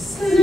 Sing